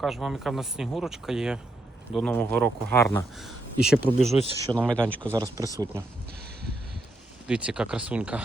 Кажу вам, яка в нас снігурочка є до Нового року гарна. І ще пробіжусь, що на майданчику зараз присутня. Дивіться, яка красунька.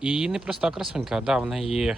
І не проста красунька, да, в неї є,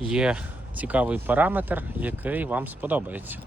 є цікавий параметр, який вам сподобається.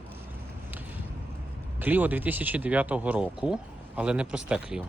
Кліо 2009 року, але не просте Кліо.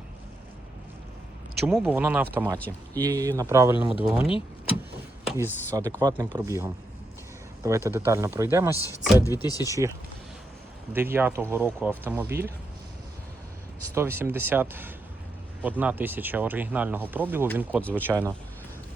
Чому? Бо воно на автоматі і на правильному двигуні із адекватним пробігом. Давайте детально пройдемось. Це 2009 року автомобіль. 181 тисяча оригінального пробігу. Він код, звичайно,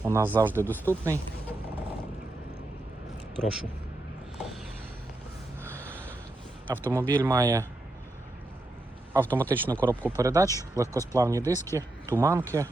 у нас завжди доступний. Прошу. Автомобіль має автоматичну коробку передач, легкосплавні диски, туманки.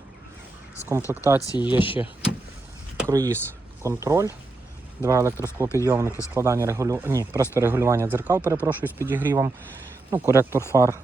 З комплектації є ще круїз контроль. Два електросклопідйомники, складання регулю... Ні, просто регулювання дзеркал, перепрошую, з підігрівом. Ну, коректор фар.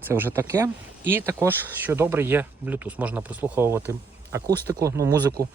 Це вже таке. І також, що добре, є Bluetooth. Можна прослуховувати акустику, ну, музику,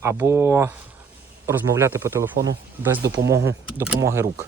або розмовляти по телефону без допомоги, допомоги рук.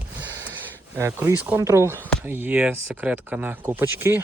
Круїз контрол, є секретка на ковпачки,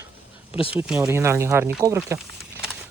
присутні оригінальні гарні коврики.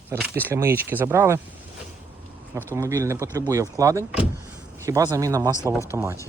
Зараз після миєчки забрали. Автомобіль не потребує вкладень. Хіба заміна масла в автоматі.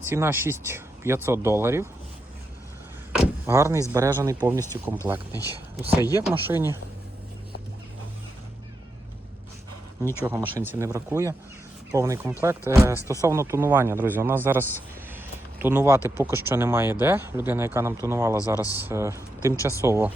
Ціна 6500 доларів. Гарний, збережений, повністю комплектний. Усе є в машині. Нічого машинці не бракує. Повний комплект. Е, Стосовно тонування, друзі, у нас зараз тонувати поки що немає де. Людина, яка нам тонувала зараз е, тимчасово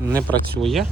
не працює.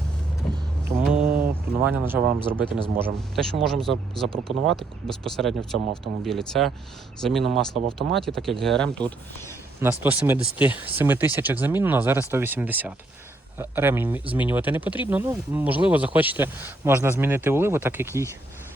Тому тонування, на жаль, вам зробити не зможемо. Те, що можемо запропонувати безпосередньо в цьому автомобілі, це заміну масла в автоматі, так як ГРМ тут на 177 тисячах замінено, а зараз 180. Е, Ремінь змінювати не потрібно. Ну, можливо, захочете, можна змінити оливу, так як їй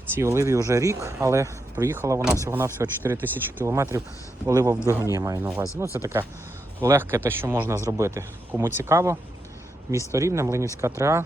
цій оливі вже рік, але проїхала вона всього-навсього 4 тисячі кілометрів. Олива в двигуні я маю на увазі. Ну, це таке легке те, що можна зробити. Кому цікаво, місто Рівне, Млинівська 3А.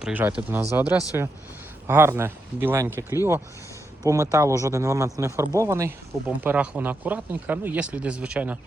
Приїжджайте до нас за адресою. Гарне біленьке кліо. По металу жоден елемент не фарбований, по бамперах вона акуратненька. Ну, є сліди, звичайно,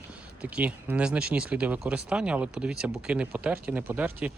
такі незначні сліди використання, але подивіться, боки не потерті, не подерті.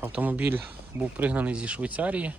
Автомобіль був пригнаний зі Швейцарії,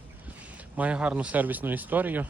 має гарну сервісну історію.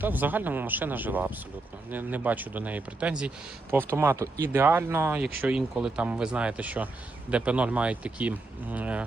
Та в загальному машина жива абсолютно. Не, не бачу до неї претензій. По автомату ідеально, якщо інколи там ви знаєте, що ДП0 мають такі. е,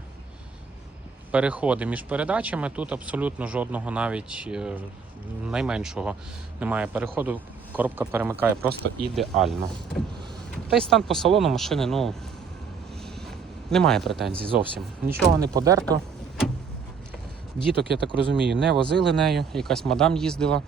переходи між передачами. Тут абсолютно жодного навіть е, найменшого немає переходу. Коробка перемикає просто ідеально. Та й стан по салону машини, ну, немає претензій зовсім. Нічого не подерто. Діток, я так розумію, не возили нею. Якась мадам їздила.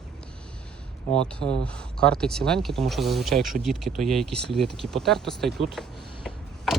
От, е, карти ціленькі, тому що зазвичай, якщо дітки, то є якісь сліди такі потертостей. Тут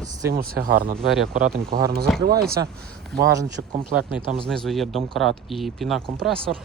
з цим все гарно. Двері акуратненько гарно закриваються. Багажничок комплектний, там знизу є домкрат і піна-компресор.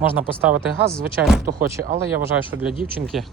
Можна поставити газ, звичайно, хто хоче, але я вважаю, що для дівчинки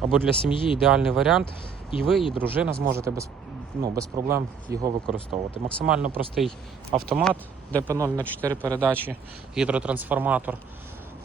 або для сім'ї ідеальний варіант. І ви, і дружина зможете без, ну, без проблем його використовувати. Максимально простий автомат, ДП0 на 4 передачі, гідротрансформатор.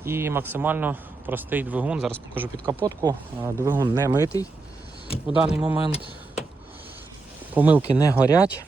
І максимально простий двигун. Зараз покажу під капотку. Двигун не митий у даний момент. Помилки не горять.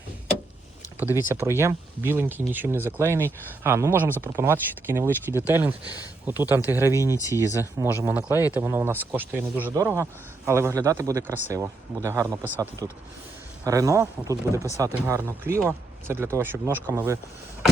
Подивіться проєм, біленький, нічим не заклеєний. А, ну можемо запропонувати ще такий невеличкий детелінг. Отут антигравійні цізи можемо наклеїти, воно у нас коштує не дуже дорого, але виглядати буде красиво. Буде гарно писати тут Рено, отут буде писати гарно Кліо. Це для того, щоб ножками ви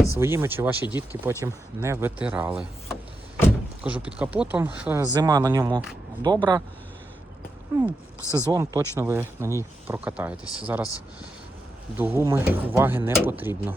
своїми чи ваші дітки потім не витирали. Покажу під капотом. Е, Зима на ньому добра. Ну, сезон точно ви на ній прокатаєтесь. Зараз до гуми уваги не потрібно.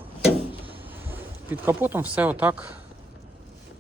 Під капотом все отак.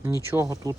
Нічого тут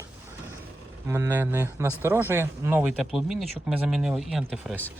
мене не насторожує. Новий теплообмінничок ми замінили і антифриз.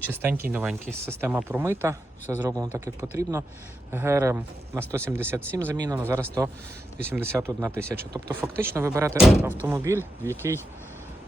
Чистенький, новенький. Система промита, все зроблено так, як потрібно. ГРМ на 177 замінено, зараз 181 тисяча. Тобто, фактично, ви берете автомобіль, в який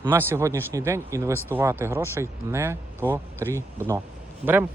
на сьогоднішній день інвестувати грошей не потрібно. Беремо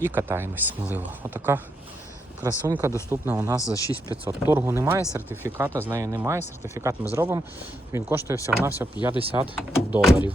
і катаємось сміливо. Отака Красунька доступна у нас за 6500. Торгу немає, сертифіката з нею немає. Сертифікат ми зробимо. Він коштує всього на всього 50 доларів.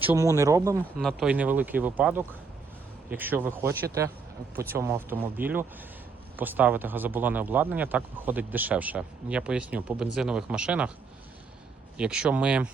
Чому не робимо на той невеликий випадок? Якщо ви хочете по цьому автомобілю поставити газобалонне обладнання, так виходить дешевше. Я поясню, по бензинових машинах, якщо ми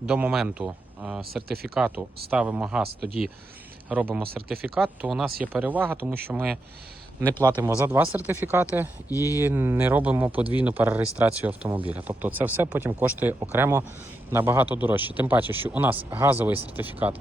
до моменту е, сертифікату ставимо газ, тоді робимо сертифікат, то у нас є перевага, тому що ми не платимо за два сертифікати і не робимо подвійну перереєстрацію автомобіля. Тобто це все потім коштує окремо набагато дорожче. Тим паче, що у нас газовий сертифікат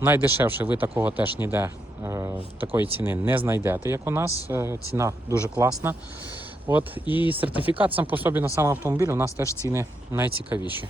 найдешевший, ви такого теж ніде е, такої ціни не знайдете, як у нас. Е, ціна дуже класна. От, і сертифікат сам по собі на сам автомобіль у нас теж ціни найцікавіші.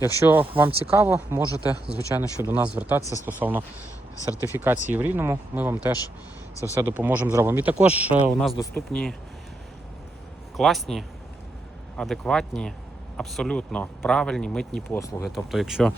Якщо вам цікаво, можете, звичайно, що до нас звертатися стосовно сертифікації в Рівному. Ми вам теж це все допоможемо зробимо. І також е, у нас доступні класні, адекватні, абсолютно правильні митні послуги. Тобто, якщо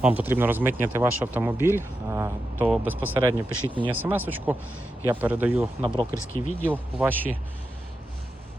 вам потрібно розмитняти ваш автомобіль, е, то безпосередньо пишіть мені смс-очку, я передаю на брокерський відділ ваші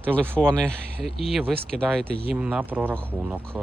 телефони, і ви скидаєте їм на прорахунок.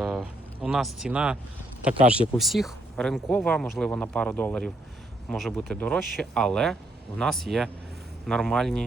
У нас ціна така ж, як у всіх, ринкова, можливо, на пару доларів може бути дорожче, але в нас є нормальні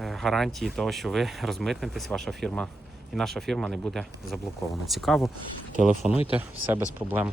е, гарантії того, що ви розмитнетесь, ваша фірма і наша фірма не буде заблокована. Цікаво, телефонуйте, все без проблем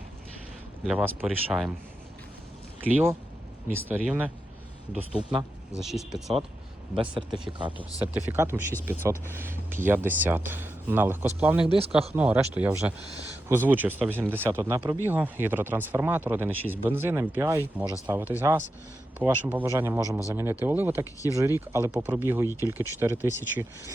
для вас порішаємо. Кліо, місто Рівне, доступна за 6500 без сертифікату. З сертифікатом 6550 на легкосплавних дисках. Ну а решту я вже озвучив 181 пробігу, гідротрансформатор, 1,6 бензин, MPI, може ставитись газ. По вашим побажанням можемо замінити оливу, так як їй вже рік, але по пробігу її тільки 4 тисячі.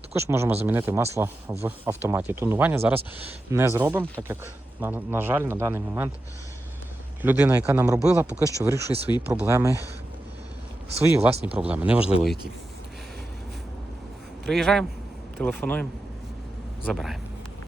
Також можемо замінити масло в автоматі. Тонування зараз не зробимо, так як, на, на жаль, на даний момент людина, яка нам робила, поки що вирішує свої проблеми, свої власні проблеми, неважливо які. Приїжджаємо, телефонуємо, забираємо.